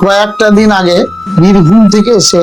কয়েকটা দিন আগে বীরভূম থেকে এসে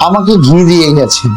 আমাকে ঘি দিয়ে গেছে।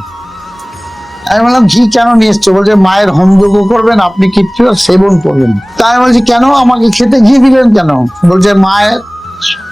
আমি বললাম, ঘি কেন নিয়ে এসছো? বলছে, মায়ের হোমযোগ্য করবেন, আপনি কিছু সেবন করবেন। তাই বলছি, কেন? আমাকে খেতে ঘি দিলেন কেন? বলছে, মায়ের,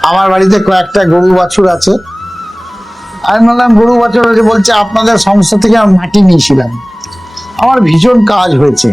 আমার বাড়িতে কয়েকটা গরু বাছুর আছে। আমি বললাম, গরু বাছুর আছে? বলছে, আপনাদের সংস্থা থেকে আমি মাটি নিয়েছিলাম। আমার ভীষণ কাজ হয়েছে।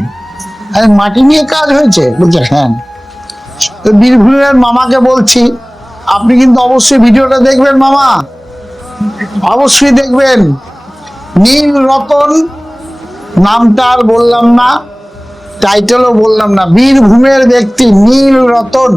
মাটি নিয়ে কাজ হয়েছে? বলছে হ্যাঁ। বীরভূমের মামাকে বলছি আপনি কিন্তু অবশ্যই ভিডিওটা দেখবেন, মামা। অবশ্যই দেখবেন। নীল রতন নামটা আর বললাম না, টাইটেলও বললাম না। বীরভূমের ব্যক্তি নীল রতন।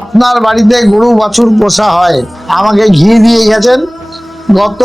আপনার বাড়িতে গরু বাছুর পোষা হয়। আমাকে ঘি দিয়ে গেছেন। গত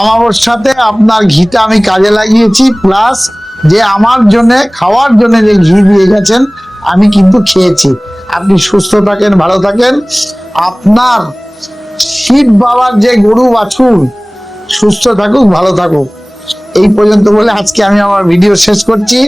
আমার সাথে আপনার ঘিটা আমি কাজে লাগিয়েছি প্লাস যে আমার জন্য, খাওয়ার জন্য যে ঘি দিয়ে গেছেন, আমি কিন্তু খেয়েছি। আপনি সুস্থ থাকেন, ভালো থাকেন। আপনার শিব বাবার যে গরু বাছুর, সুস্থ থাকুক, ভালো থাকুক। এই পর্যন্ত বলে আজকে আমি আমার ভিডিও শেষ করছি।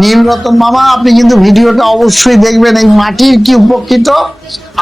নীলরতন মামা, আপনি কিন্তু ভিডিওটা অবশ্যই দেখবেন, এই মাটির কি উপকৃত,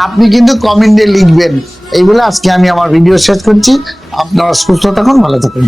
আপনি কিন্তু কমেন্টে লিখবেন। এই বলে আজকে আমি আমার ভিডিও শেষ করছি। আপনারা সুস্থ থাকুন, ভালো থাকুন।